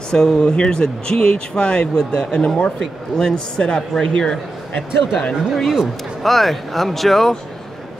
So here's a GH5 with the anamorphic lens setup right here at Tilta. And who are you? Hi, I'm Joe.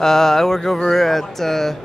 Uh, I work over at uh,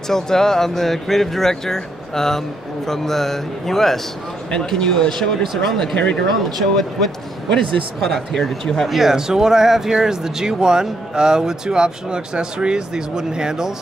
Tilta. I'm the creative director um, from the U.S. And can you uh, show us around, the carry it around, show what what what is this product here that you have? Yeah. So what I have here is the G1 uh, with two optional accessories. These wooden handles.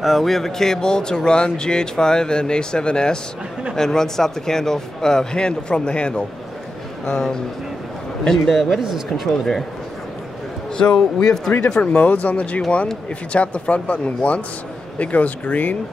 Uh, we have a cable to run GH5 and A7S, and run stop the candle uh, hand from the handle. Um, and uh, what is this controller there? So we have three different modes on the G1. If you tap the front button once, it goes green.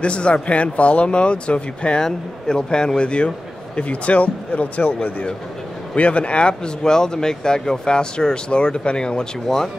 This is our pan follow mode, so if you pan, it'll pan with you. If you tilt, it'll tilt with you. We have an app as well to make that go faster or slower depending on what you want.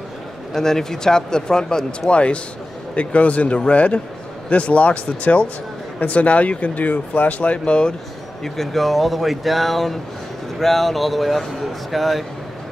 And then if you tap the front button twice, it goes into red. This locks the tilt. And so now you can do flashlight mode. You can go all the way down to the ground, all the way up into the sky,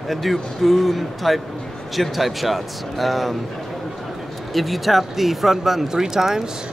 and do boom type, jib type shots. Um, if you tap the front button three times,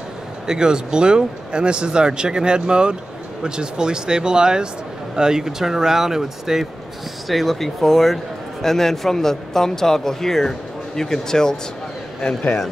it goes blue, and this is our chicken head mode, which is fully stabilized. Uh, you can turn around, it would stay, stay looking forward. And then from the thumb toggle here, you can tilt and pan.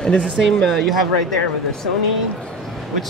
And it's the same uh, you have right there with the Sony, which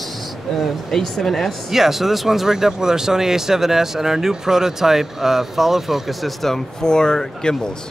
uh, A7S? Yeah, so this one's rigged up with our Sony A7S and our new prototype uh, follow focus system for gimbals.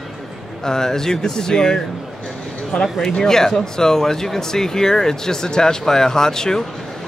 Uh, as you so can this see, is your product right here yeah, also? so as you can see here, it's just attached by a hot shoe.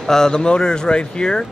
Uh, the motor is right here,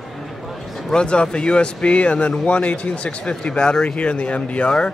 runs off a USB and then one 18650 battery here in the MDR.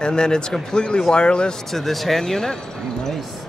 And then it's completely wireless to this hand unit. Nice.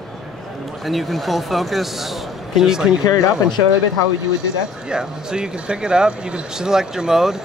And you can pull focus. Can you just can like you carry it up and normal. show a bit how you would do that? Yeah, so you can pick it up, you can select your mode,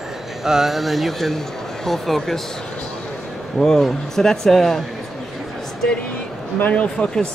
uh, and then you can pull focus. Whoa. So that's a steady manual focus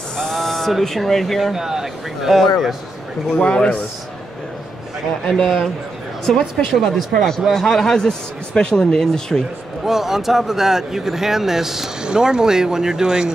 solution right here. Uh, wireless. Completely wireless. wireless. Uh, and uh, so what's special about this product? Well, how, how is this special in the industry? Well, on top of that, you can hand this. Normally, when you're doing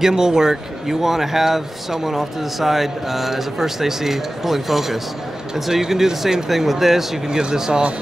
gimbal work, you want to have someone off to the side uh, as a first AC pulling focus. And so you can do the same thing with this. You can give this off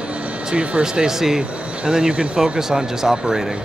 to your first AC, and then you can focus on just operating.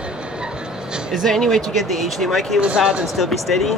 Is there any way to get the HDMI cables out and still be steady?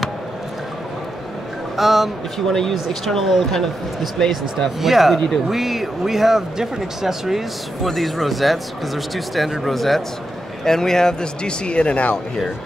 Um, If you want to use external kind of displays and stuff, what yeah, would you do? we we have different accessories for these rosettes because there's two standard rosettes, and we have this DC in and out here.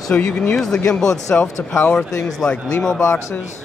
So you can use the gimbal itself to power things like Limo boxes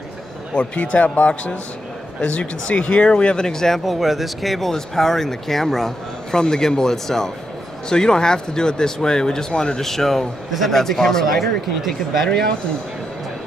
or PTAP boxes. As you can see here, we have an example where this cable is powering the camera from the gimbal itself. So you don't have to do it this way. We just wanted to show Does that make that's the camera possible. lighter? Can you take the battery out? And...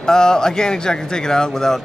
Uh, I can't exactly take it out without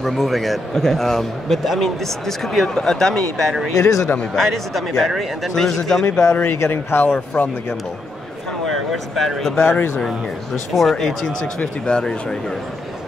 removing it. Okay. Um, But I mean, this this could be a, a dummy battery. It is a dummy battery. Ah, it is a dummy Yeah. battery, and then so there's a basically- dummy battery getting power from the gimbal. From where? Where's the battery? The batteries are in here. There's four 18650 batteries right here.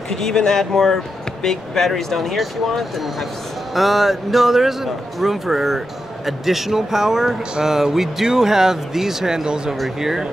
Could you even add more big batteries down here if you want, and have? Uh, no, there isn't room for additional power. Uh, we do have these handles over here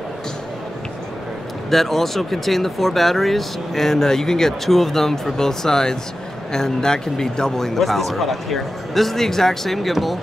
that also contain the four batteries, and uh, you can get two of them for both sides, and that can be doubling the What's power. this product here? This is the exact same gimbal.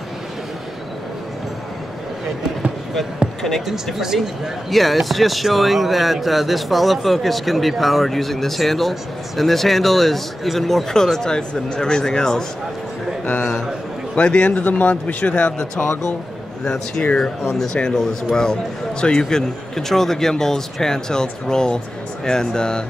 But connected differently. Yeah, it's just showing that uh, this follow focus can be powered using this handle, and this handle is even more prototype than everything else. Uh, by the end of the month, we should have the toggle that's here on this handle as well, so you can control the gimbals, pan, tilt, roll, and uh,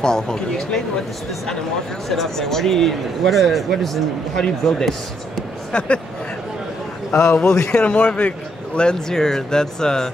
follow Can you focus. explain what this this anamorphic setup there? What do you what are what is in, how do you build this? Uh, well, the anamorphic lens here, that's uh,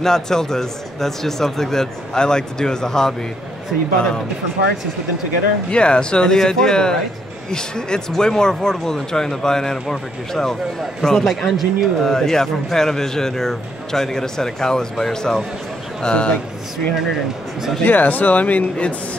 not Tilta's. That's just something that I like to do as a hobby. So you bought Um, the different parts and put them together. Yeah, so And the affordable, idea it's way more affordable than trying to buy an anamorphic yourself. It's not like Angenieux. uh, that's- yeah, from Panavision or trying to get a set of Kowas by yourself. so Uh, it's like 300 and something. yeah, so I mean, it's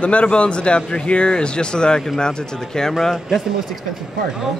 the Metabones adapter here is just so that I can mount it to the camera. That's the most expensive part, no?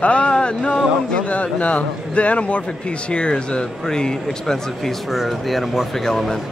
Uh, no, it wouldn't be that. No, the anamorphic piece here is a pretty expensive piece for the anamorphic element.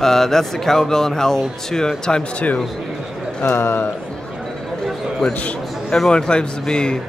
Uh, that's the Kowa Bell and Howell two times two, uh, which everyone claims to be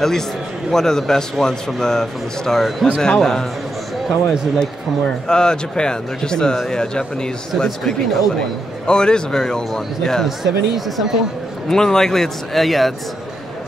at least one of the best ones from the from the start. Who's and then, Kowa? Uh, Kowa is it like from where? uh, Japan. They're just uh, Japanese. yeah Japanese So lens this could be making an old one. Oh, it is a very old one. It's like yeah, the seventies or something. more than likely it's uh, yeah it's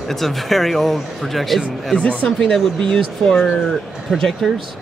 it's a very old projection. is this something that would be used for projectors?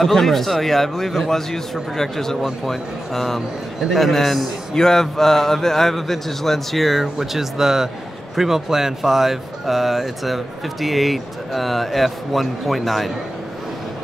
I believe cameras? so. Yeah, I believe it was used for projectors at one point. Um, And and then then, you have a you have uh, a I have a vintage lens here, which is the Primoplan 5. Uh, it's a 58 uh, f 1.9.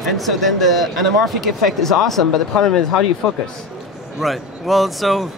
And so then the anamorphic effect is awesome, but the problem is how do you focus? Right. Well, so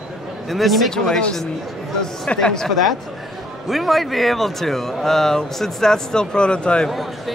in this Can you make one of situation, those, those things for that? we might be able to. Uh, since that's still prototype,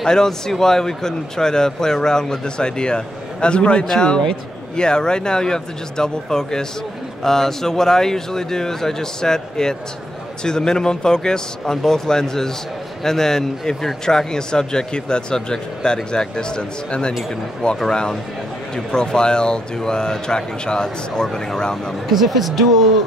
I don't see why we couldn't try to play around with this idea. As of right need two, now, right? yeah, right now you have to just double focus. Uh, so what I usually do is I just set it to the minimum focus on both lenses, and then if you're tracking a subject, keep that subject that exact distance, and then you can walk around, do profile, do uh, tracking shots, orbiting around them. Because if it's dual,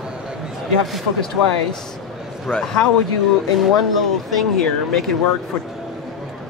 you have to focus twice. Right. How would you, in one little thing here, make it work for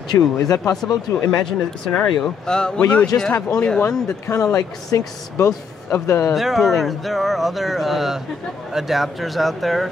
two? Is that possible to imagine a scenario Uh, well, where you would just yet, have only yeah. one that kind of like syncs both of the there pulling? are there are other uh, adapters out there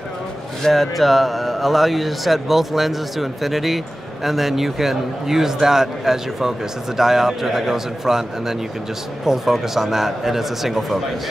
that uh, allow you to set both lenses to infinity and then you can use that as your focus it's a diopter that goes in front and then you can just pull focus on that and it's a single focus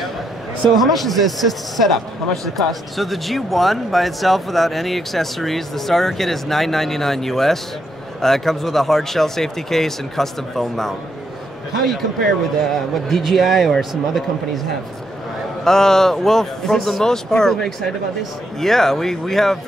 So how much is this setup? How much does it cost? so the g1 by itself without any accessories the starter kit is 9.99 us uh, it comes with a hard shell safety case and custom foam mount How do you compare with uh, what DJI or some other companies have? uh, well from the most part, people very excited about this. Yeah, we, we have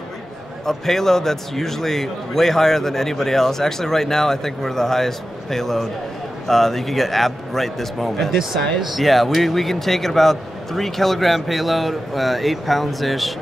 a payload that's usually way higher than anybody else. Actually, right now, I think we're the highest payload uh, that you can get ab- right this moment. At this size, yeah, we, we can take it about three kilogram payload, uh, eight pounds ish.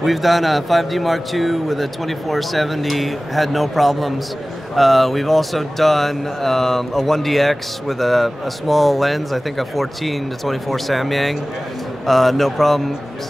We've done a 5D Mark II with a 2470, had no problems. Uh, we've also done um, a 1DX with a, a small lens, I think a 14 to 24 Samyang, uh, no problems.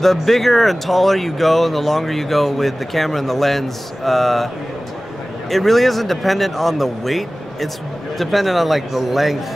The bigger and taller you go, and the longer you go with the camera and the lens, uh, it really isn't dependent on the weight. It's dependent on like the length.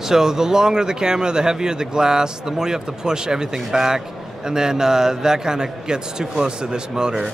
So the longer the camera, the heavier the glass, the more you have to push everything back, and then uh, that kind of gets too close to this motor.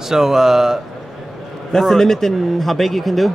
So uh, that's the limit in how big you can do.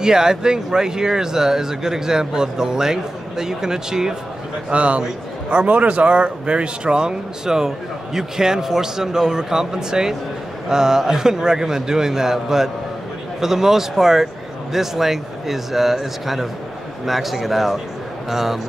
yeah, I think right here is a, is a good example of the length that you can achieve. Um, our motors are very strong, so you can force them to overcompensate. Uh, I wouldn't recommend doing that, but for the most part, this length is uh, is kind of maxing it out. Um,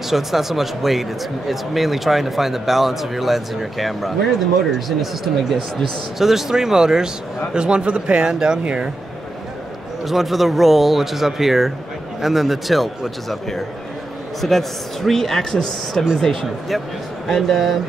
so it's not so much weight; it's it's mainly trying to find the balance of your lens and your camera. Where are the motors in a system like this? Just So there's three motors. There's one for the pan down here. There's one for the roll, which is up here, and then the tilt, which is up here. so that's three axis stabilization. Yep. And uh,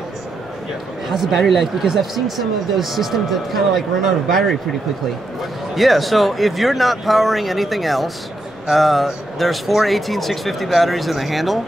how's the battery life? Because I've seen some of those systems that kind of like run out of battery pretty quickly. Yeah. So if you're not powering anything else, uh, there's four 18650 batteries in the handle,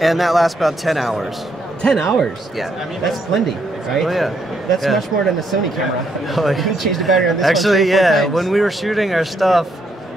and that lasts about 10 hours. Ten hours. Yeah. That's plenty, right? Oh, yeah. That's Yeah. much more than a Sony camera. Oh, you yeah. can change the battery on this one Actually, yeah. times. When we were shooting our stuff,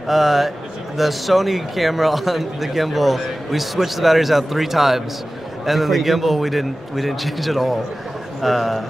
uh, the Sony camera on the gimbal, we switched the batteries out three times, and then the gimbal we didn't we didn't change at all. Uh,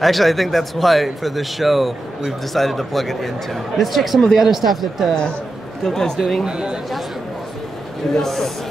actually, I think that's why for this show we've decided to plug it into. Let's check some of the other stuff that uh, Tilta is doing. To this.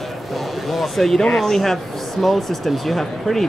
So you don't only have small systems, you have pretty.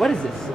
What is this?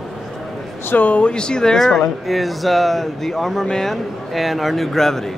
So what you see there is uh, the Armor Man and our new Gravity.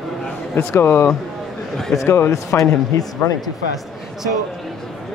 Let's go. Let's go. Let's find him. He's running too fast. So,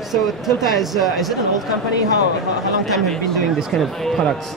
so Tilta is uh, is it an old company? How how how long time have you been doing this kind of products?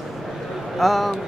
Um,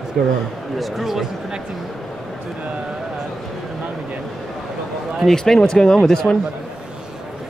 Let's go around. The screw wasn't connecting to the, uh, to the mount again. Can you explain what's going on with this one?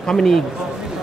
How many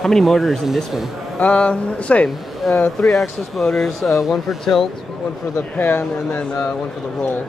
how many motors in this one? uh, same. Uh, three axis motors, uh, one for tilt, one for the pan, and then uh, one for the roll.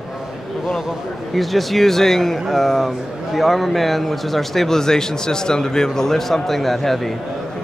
He's just using um, the Armor Man, which is our stabilization system, to be able to lift something that heavy.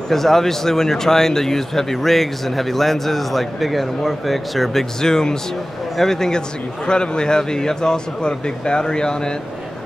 Because obviously, when you're trying to use heavy rigs and heavy lenses like big anamorphics or big zooms, everything gets incredibly heavy. You have to also put a big battery on it.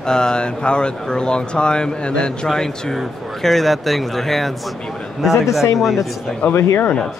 Uh, and power it for a long time, and then trying to carry that thing with your hands. Is that the same one that's over here or not?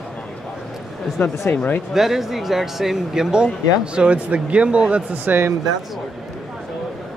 It's not the same, right? That is the exact same gimbal. Yeah? So it's the gimbal that's the same. That's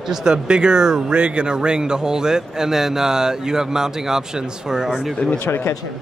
just a bigger rig and a ring to hold it, and then uh, you have mounting options for our new. Let me try to catch him.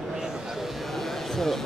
So,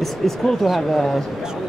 it's, it's cool to have uh,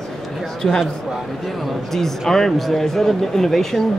to have these arms. There is that an innovation,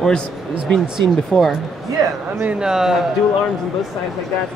or is it's been seen before? Yeah, I mean, uh, Dual arms on both sides like that.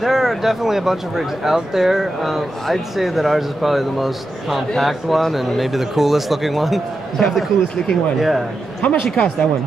there are definitely a bunch of rigs out there. Um, I'd say that ours is probably the most compact one and maybe the coolest looking one. You have the coolest looking one. yeah. How much it cost that one?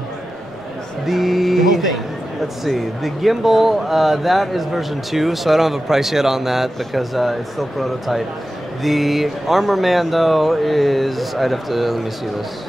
The, whole thing. Let's see. The gimbal, uh, that is version two, so I don't have a price yet on that because uh, it's still prototype. The Armor Man though is I'd have to let me see this.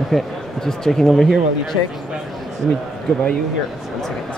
Okay, just checking over here while you check. Let me go by you here. One second.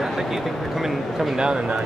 I think you think they're coming coming down in that.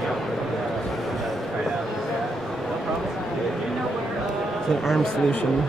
It's an arm solution.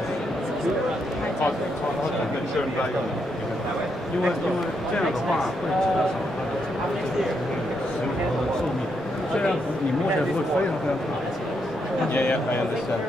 Yeah, yeah, I understand.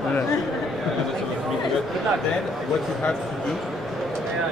What you have to do?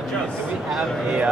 Do we have a, uh,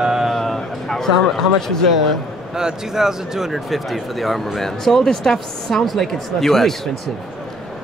a power? So how, how much was uh Uh, 2,250 for the Armor Man. So all this stuff sounds like it's not too expensive,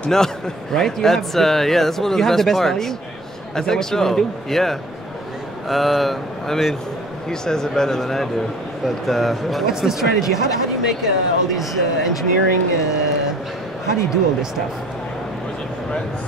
No, right? You that's have uh, yeah, that's one of you the have best the best parts. value? I Is that think what so. wanna do? Yeah. Uh, I mean, he says it better than I do, but uh, What's the strategy? How, do- how do you make uh, all these uh, engineering? Uh, how do you do all this stuff?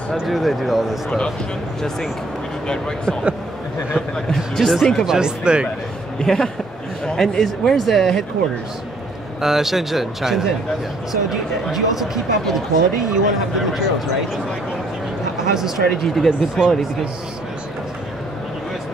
how do they do all this stuff? Just think. We do direct sound. Just, think about just it. Just think. Yeah. And is where's the headquarters? Uh, Shenzhen, China. Shenzhen. Yeah. So do you, do you also keep up with the quality? You want to have good materials, right? How's the strategy to get good quality? Because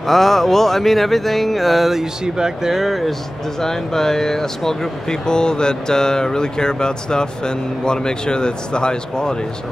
Uh, well, I mean, everything uh, that you see back there is designed by a small group of people that uh, really care about stuff and want to make sure that it's the highest quality. So,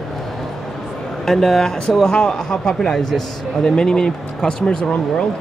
and uh, so how how popular is this? Are there many many customers around the world?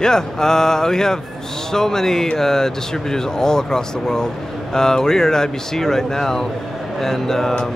yeah, uh, we have so many uh, distributors all across the world. Uh, we're here at IBC right now, and um,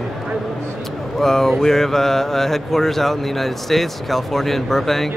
uh, we have a, a headquarters out in the United States, California, in Burbank,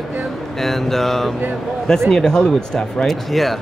and um, That's near the Hollywood stuff, right? Yeah,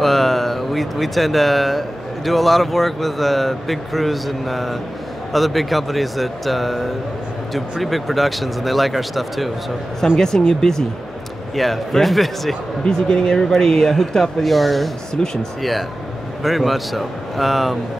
uh, we we tend to do a lot of work with uh, big crews and uh, other big companies that uh, do pretty big productions, and they like our stuff too. So So I'm guessing you're busy. yeah, pretty Yeah? busy. Busy getting everybody uh, hooked up with your solutions. Yeah, very Cool. much so. Um,